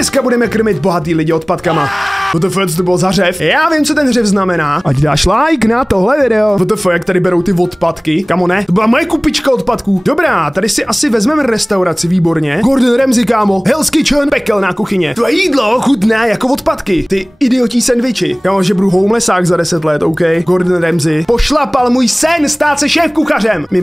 Dneska budeme krmit bohatý lidi odpadkama. WTF, co to bylo za řev? Já vím, co ten řev znamená. Ať dáš like na tohle video. WTF, jak tady berou ty odpadky. Kamo ne? To byla moje kupička odpadků. Dobrá, tady si asi vezmeme restauraci, výborně. Gordon Ramsay, kámo. Hell's Kitchen, pekelná kuchyně. To je jídlo, chutné jako odpadky. Ty idiotí sandviči. Kámo, že budu homelessák za 10 let, OK? Gordon Ramsay. Pošlapal můj sen stát se šéf kuchařem. My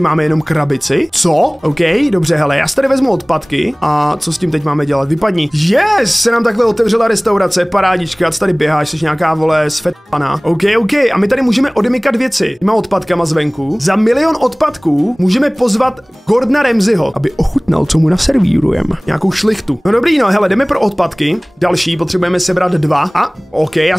máme jenom krabici. Co? OK, dobře, hele, já si tady vezmu odpadky. A co s tím teď máme dělat? Vypadni. Yes, se nám takhle otevřela restaurace, parádička, tady běháš, jsi nějaká vole svetana. OK, OK, a my tady můžeme odemykat věci. Těma odpadkama zvenku. Za milion odpadků můžeme pozvat Gordona Ramsayho, aby ochutnal, co mu naservírujem. Nějakou šlichtu. No dobrý, no, hele, jdeme pro odpadky. Další, potřebujeme sebrat dva. A, OK, já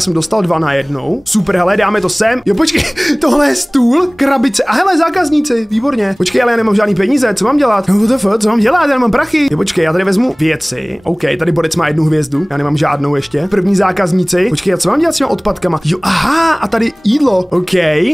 jsem dostal dva na jednou. Super, hele, dáme to sem. Jo, počkej, tohle je stůl, krabice. A hele, zákazníci, výborně. Počkej, ale já nemám žádný peníze, co mám dělat? No, WTF, co mám dělat? Já nemám prachy. Jo, počkej, já tady vezmu věci. OK, tady Borec má jednu hvězdu, já nemám žádnou ještě. První zákazníci. Počkej, a co mám dělat s těma odpadkama? Jo, aha, a tady jídlo. OK.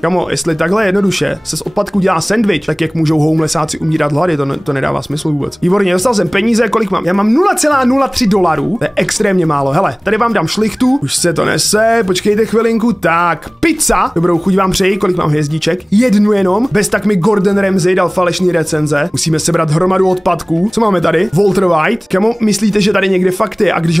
Kamo, jestli takhle jednoduše se z odpadku dělá sandwich, tak jak můžou homelessáci umírat hlady, to, ne, to nedává smysl vůbec. Výborně, dostal jsem peníze, kolik mám? Já mám 0,03 dolarů, to je extrémně málo. Hele, tady vám dám šlichtu, už se to nese, počkejte chvilinku. Tak, pizza, dobrou chuť vám přeji, kolik mám hvězdiček? Jednu jenom, bez tak mi Gordon Ramsay dal falešný recenze. Musíme sebrat hromadu odpadků. Co máme tady? Walter White. Kamo, myslíte, že tady někde fakt je a když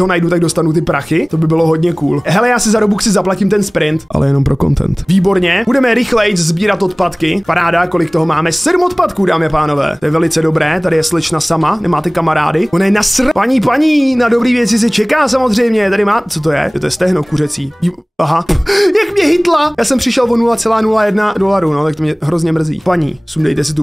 ho najdu, tak dostanu ty prachy? To by bylo hodně cool. Hele, já si za dobu si zaplatím ten sprint, ale jenom pro content. Výborně, budeme rychleji sbírat odpadky. Paráda, kolik toho máme? Sedm odpadků, dámy a pánové. To je velice dobré, tady je slečna sama, nemáte kamarády. Ona je nasr. Paní, paní, na dobrý věci se čeká samozřejmě. Tady má, co to je? To je stehno kuřecí. Aha, jak mě hitla. Já jsem přišel o 0,01 dolaru, no tak to mě hrozně mrzí. Paní, sundejte si tu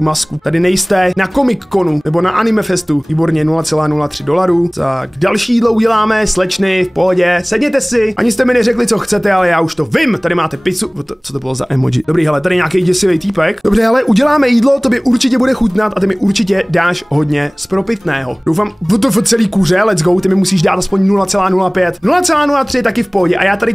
masku. Tady nejste na Comic Conu nebo na Anime Festu. Výborně 0,03 dolarů. Tak, další jídlo uděláme, slečny, v pohodě. Sedněte si. Ani jste mi neřekli, co chcete, ale já už to vím. Tady máte pizzu. Co to bylo za emoji? Dobrý, hele, tady nějaký děsivý týpek. Dobře, ale uděláme jídlo, to by určitě bude chutnat a ty mi určitě dáš hodně spropitného. Doufám, v celý kuře, let's go, ty mi musíš dát aspoň 0,05. 0,03 taky v pohodě a já tady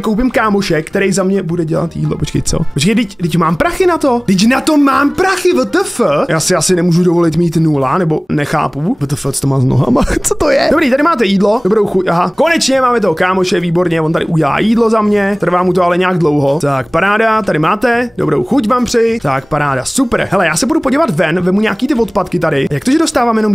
koupím kámoše, který za mě bude dělat jídlo. Počkej, co? Počkej, teď, teď mám prachy na to. Teď na to mám prachy, WTF? Já si asi nemůžu dovolit mít nula, nebo nechápu. WTF, co to má s nohama? co to je? Dobrý, tady máte jídlo, dobrou chuť. Aha, konečně máme toho kámoše, výborně, on tady udělá jídlo za mě, trvá mu to ale nějak dlouho. Tak, paráda, tady máte, dobrou chuť vám přeji. Tak, paráda, super. Hele, já se budu podívat ven, vemu nějaký ty odpadky tady. Jak to, že dostávám jenom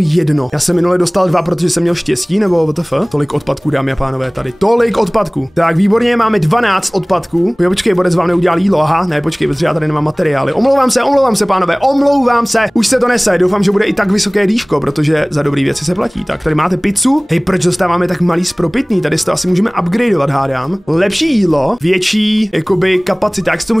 jedno? Já jsem minule dostal dva, protože jsem měl štěstí, nebo WTF? Tolik odpadků, dámy a pánové, tady. Tolik odpadků. Tak, výborně, máme 12 odpadků. Jo, počkej, Borec vám neudělal jídlo, aha, ne, počkej, protože já tady nemám materiály. Omlouvám se, omlouvám se, pánové, omlouvám se. Už se to nese, doufám, že bude i tak vysoké dýško, protože za dobré věci se platí. Tak, tady máte pizzu. Hej, proč dostáváme tak malý spropitný? Tady to asi můžeme upgradeovat, hádám. Lepší jídlo, větší, jakoby kapacita, jak se tomu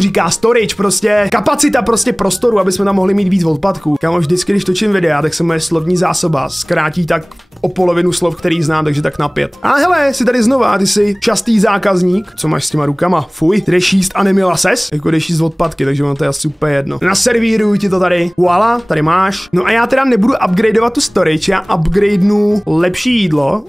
říká, storage, prostě kapacita prostě prostoru, aby jsme tam mohli mít víc odpadků. Kámo, vždycky, když točím videa, tak se moje slovní zásoba zkrátí tak o polovinu slov, který znám, takže tak na pět. A hele, jsi tady znova, ty jsi častý zákazník. Co máš s těma rukama? Fuj, jdeš jíst a nemila ses? Jako jdeš jíst odpadky, takže ono to je asi úplně jedno. Naservíruju ti to tady. Voila, tady máš. No a já teda nebudu upgradeovat tu storage, já upgradenu lepší jídlo,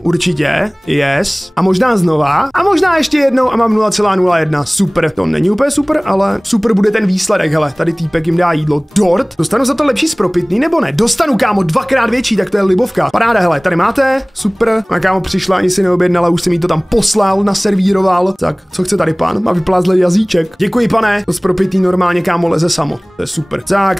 určitě. Yes. A možná znova. A možná ještě jednou a mám 0,01. Super. To není úplně super, ale super bude ten výsledek. Hele, tady týpek jim dá jídlo. Dort. Dostanu za to lepší spropitný nebo ne? Dostanu, kámo, dvakrát větší, tak to je libovka. Paráda, hele, tady máte. Super. A kámo přišla, ani si neobjednala, už jsem jí to tam poslal, naservíroval. Tak, co chce tady pán? Má vyplázlý jazyček. Děkuji, pane. To spropitný normálně, kámo, leze samo. To je super. Tak,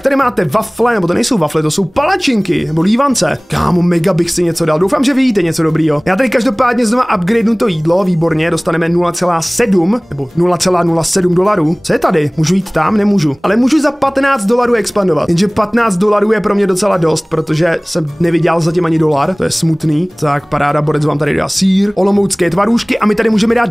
tady máte wafle, nebo to nejsou wafle, to jsou palačinky, nebo lívance. Kámo, mega bych si něco dal. Doufám, že vidíte něco dobrýho. Já tady každopádně znova upgradenu to jídlo, výborně, dostaneme 0,7 nebo 0,07 dolarů. Co je tady? Můžu jít tam? Nemůžu. Ale můžu za 15 dolarů expandovat. Jenže 15 dolarů je pro mě docela dost, protože jsem neviděl zatím ani dolar. To je smutný. Tak, paráda, borec vám tady dá sír, olomoucké tvarůžky a my tady můžeme dát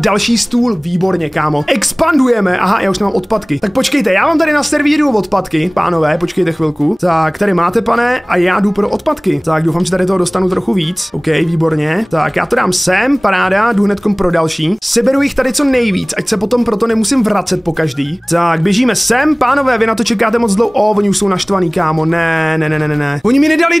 další stůl. Výborně, kámo. Expandujeme. Aha, já už nemám odpadky. Tak počkejte, já vám tady na servíru odpadky, pánové, počkejte chvilku. Tak, tady máte, pane, a já jdu pro odpadky. Tak, doufám, že tady toho dostanu trochu víc. OK, výborně. Tak, já to dám sem, paráda, jdu hnedkom pro další. Seberu jich tady co nejvíc, ať se potom proto nemusím vracet po každý. Tak, běžíme sem, pánové, vy na to čekáte moc dlouho. O, oni už jsou naštvaný, kámo. Ne, ne, ne, ne, ne. Oni mi nedali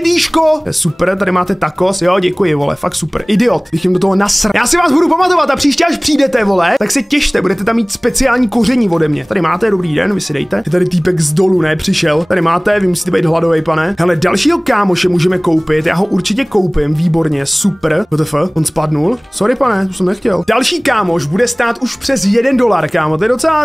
dýško. Je super, tady máte tacos. Jo, Jo, děkuji, vole, fakt super. Idiot, bych jim do toho nasr. Já si vás budu pamatovat a příště, až přijdete, vole, tak se těšte, budete tam mít speciální koření ode mě. Tady máte, dobrý den, vy si dejte. Je tady týpek z dolu, ne, přišel. Tady máte, vy musíte být hladový, pane. Hele, dalšího kámoše můžeme koupit, já ho určitě koupím, výborně, super. WTF, on spadnul. Sorry, pane, to jsem nechtěl. Další kámoš bude stát už přes 1 dolar, kámo, to je docela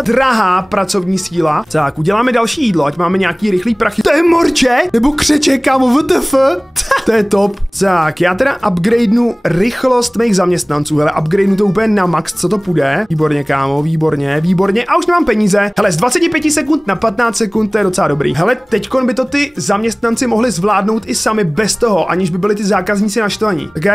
drahá pracovní síla. Tak, uděláme další jídlo, ať máme nějaký rychlý prachy. To je morče, nebo křeče, kámo, WTF. to je top. Tak, já teda upgradenu rychlost mých zaměstnanců. Hele, upgradenu to úplně na max, co to půjde. Výborně, kámo, výborně, výborně. A už nemám peníze. Hele, z 25 sekund na 15 sekund to je docela dobrý. Hele, teďkon by to ty zaměstnanci mohli zvládnout i sami bez toho, aniž by byli ty zákazníci naštvaní. Tak já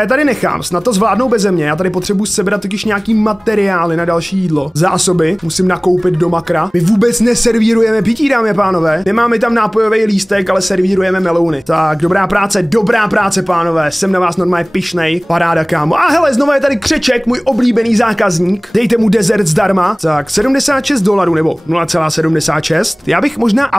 je tady nechám, snad to zvládnou beze mě. Já tady potřebuji sebrat totiž nějaký materiály na další jídlo. Zásoby musím nakoupit do makra. My vůbec neservírujeme pití, dámy a pánové. Nemáme tam nápojový lístek, ale servírujeme melouny. Tak, dobrá práce, dobrá práce, pánové. Jsem na vás normálně pišnej. Paráda, kámo. A hele, znovu je tady křeček, můj oblíbený zákazník. Dejte mu desert zdarma. Tak, 76 dolarů nebo 0,76. Já bych možná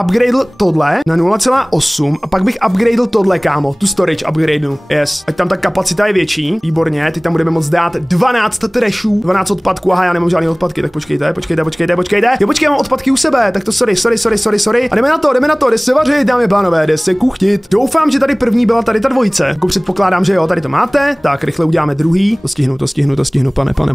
upgradel tohle na 0,8 a pak bych upgradel tohle, kámo. Tu storage upgradenu. Yes. Ať tam ta kapacita je větší. Výborně, ty tam budeme moct dát 12 trashů, 12 odpadků. Aha, já nemám žádné odpadky, tak počkejte, počkejte, počkejte, počkejte. Jo, počkej, mám odpadky u sebe, tak to sorry, sorry, sorry, sorry, sorry. A jdeme na to, jdeme na to, jde se vařit, dámy pánové, jde se kuchtit. Doufám, že tady první byla tady ta dvojice. Jako předpokládám, že jo, tady to máte. Tak, rychle uděláme druhý. To stihnu, to stihnu, to stihnu, pane, pane,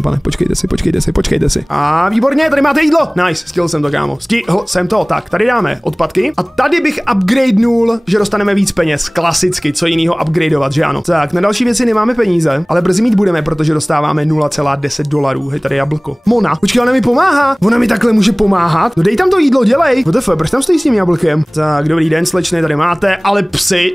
pane. Počkejte si, počkejte si, počkejte si. A výborně, tady máte jídlo. Nice, stihl jsem to, kámo. Stihl jsem to. Tak, tady dáme odpadky. A tady bych upgradenul, že dostaneme víc peněz. Klasicky, co jiného upgradeovat, že ano. Tak, na další věci nemáme peníze, ale brzy mít budeme, protože dostáváme 0,10 dolarů. Hej, tady jablko. Mona, počkej, ona mi pomáhá. Ona mi takhle může pomáhat. No dej tam to jídlo, dělej. WTF, proč tam stojí s tím jablkem? Tak, dobrý den, slečny, tady máte, ale psy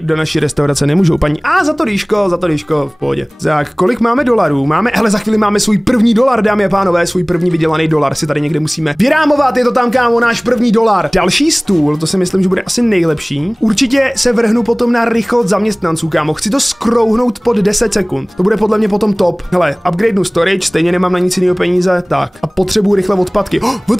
do naší restaurace nemůžou, paní. A za to rýško, za to rýško, v pohodě. Tak, kolik máme dolarů? Máme, hele, za chvíli máme svůj první dolar, dámy a pánové, svůj první vydělaný dolar si tady někde musíme vyrámovat, je to tam, kámo, náš první dolar. Další stůl, to si myslím, že bude asi nejlepší. Určitě se vrhnu potom na rychlost zaměstnanců, kámo. Chci to skrouhnout pod 10 sekund. To bude podle mě potom top. Hele, upgradenu storage, stejně nemám na nic jiného peníze, tak. A potřebuji rychle odpadky. Oh, what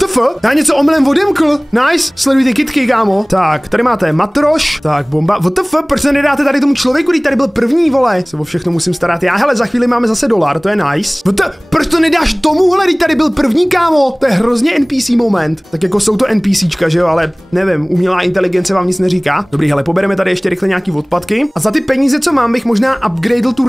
the fuck? Já něco omylem odemkl. Nice, sledujte kitky, kámo. Tak, tady máte matroš. Tak, bomba. What the fuck? Proč se nedáte tady tomu člověku, který tady byl první, vole? Se o všechno musím starat. Já, hele, za chvíli máme zase dolar, to je nice. What the? Proč to nedáš tomuhle, který tady byl první, kámo? To je hrozně NPC moment. Tak jako jsou to NPCčka, že jo, ale nevím, umělá inteligence vám nic neříká. Dobrý, hele, pobereme tady ještě rychle nějaký odpadky. A za ty peníze, co mám, bych možná upgradel tu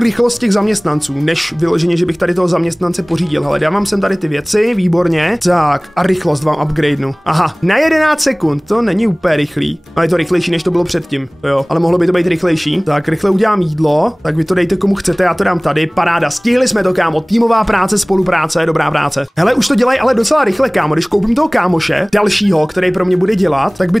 rychlost těch zaměstnanců, než vyloženě, že bych tady toho zaměstnance pořídil. Hele, dávám sem tady ty věci, výborně. Tak, a rychlost vám upgradenu. Aha, na 11 sekund, to není úplně rychlý. Ale je to rychlejší, než to bylo předtím. Jo, ale mohlo by to být rychlejší. Tak, rychle udělám jídlo, tak vy to dejte komu chcete, já to dám tady. Paráda, stihli jsme to, kámo. Týmová práce, spolupráce, dobrá práce. Hele, už to dělají ale docela rychle, kámo. Když koupím toho kámoše, dalšího, který pro mě bude dělat, tak by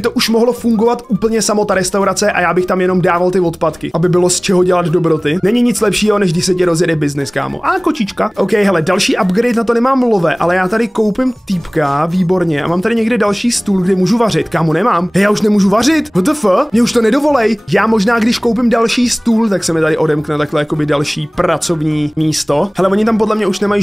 to už mohlo fungovat úplně samo ta restaurace a já bych tam jenom dával ty odpadky, aby bylo z čeho dělat dobroty. Není nic lepšího, než když se ti rozjede biznis, kámo. A kočička. OK, hele, další upgrade na to nemám love, ale já tady koupím týpka, výborně. A mám tady někde další stůl, kde můžu vařit. Kámo, nemám. Hej, já už nemůžu vařit. WTF? Mě už to nedovolej. Já možná, když koupím další stůl, tak se mi tady odemkne takhle jakoby další pracovní místo. Hele, oni tam podle mě už nemají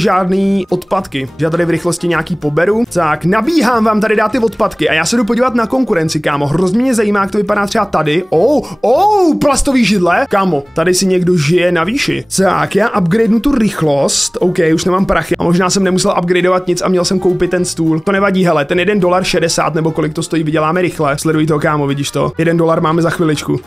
žádný odpadky. Že já tady v rychlosti nějaký poberu. Tak, nabíhám vám tady dát ty odpadky a já se jdu podívat na konkurenci, kámo. Hrozně mě zajímá, jak to vypadá třeba tady. Oh, oh, plastový židle. Kámo, tady si někdo žije na výši. Tak, já upgradenu tu rychlost. OK, už nemám prachy. A možná jsem nemusel upgradeovat nic a měl jsem koupit ten stůl. To nevadí, hele, ten jeden dolar 60 nebo kolik to stojí, vyděláme rychle. Sleduj to, kámo, vidíš to? Jeden dolar máme za chviličku.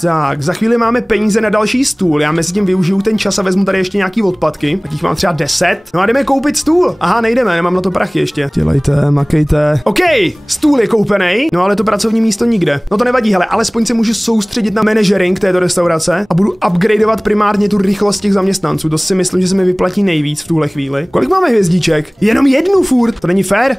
Tak, za chvíli máme peníze na další stůl. Já mezi tím využiju ten čas a vezmu tady ještě nějaký odpadky. Tak jich mám třeba 10. No a jdeme koupit stůl. Aha, nejdeme, nemám na to prachy ještě. Dělejte, makejte. OK, stůl je koupený, no ale to pracovní místo nikde. No to nevadí, hele, alespoň se můžu soustředit na managering této restaurace a budu upgradeovat primárně tu rychlost těch zaměstnanců. To si myslím, že se mi vyplatí nejvíc v tuhle chvíli. Kolik máme hvězdiček? Jenom jednu furt. To není fér.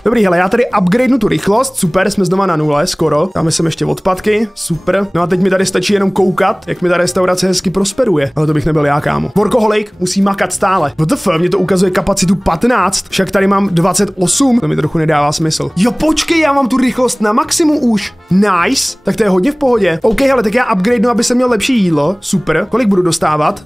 Dobrý, hele, já tady upgradenu tu rychlost. Super, jsme znova na nule, skoro. Dáme sem ještě odpadky. Super. No a teď mi tady stačí jenom koukat, jak mi ta restaurace hezky prosperuje. Ale to bych nebyl já, kámo. Workoholik musí makat stále. WTF, mě to ukazuje kapacitu 15, však tady mám 28. To mi trochu nedává smysl. Jo, počkej, já mám tu rychlost na maximum už. Nice, tak to je hodně v pohodě. OK, hele, tak já upgradenu, aby jsem měl lepší jídlo. Super. Kolik budu dostávat?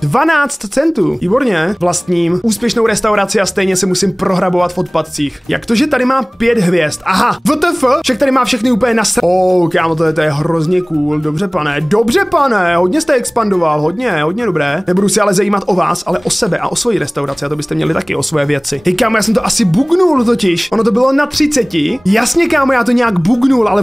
12 centů. Výborně. Vlastním úspěšnou restauraci a stejně se musím prohrabovat v odpadcích. Jak to, že tady má pět hvězd? Aha, WTF, však tady má všechny úplně na Oh, kámo, to je, to je hrozně cool. Dobře, pane. Dobře, pane. Hodně jste expandoval. Udělal, hodně, hodně dobré. Nebudu si ale zajímat o vás, ale o sebe a o svoji restauraci, a to byste měli taky o svoje věci. Hej kámo, já jsem to asi bugnul totiž. Ono to bylo na 30. Jasně kámo, já to nějak bugnul, ale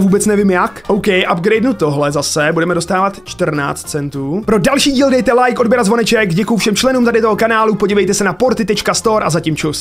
vůbec nevím jak. OK, upgradenu tohle zase, budeme dostávat 14 centů. Pro další díl dejte like, odběrat zvoneček, děkuji všem členům tady toho kanálu, podívejte se na porty.store a zatím čus.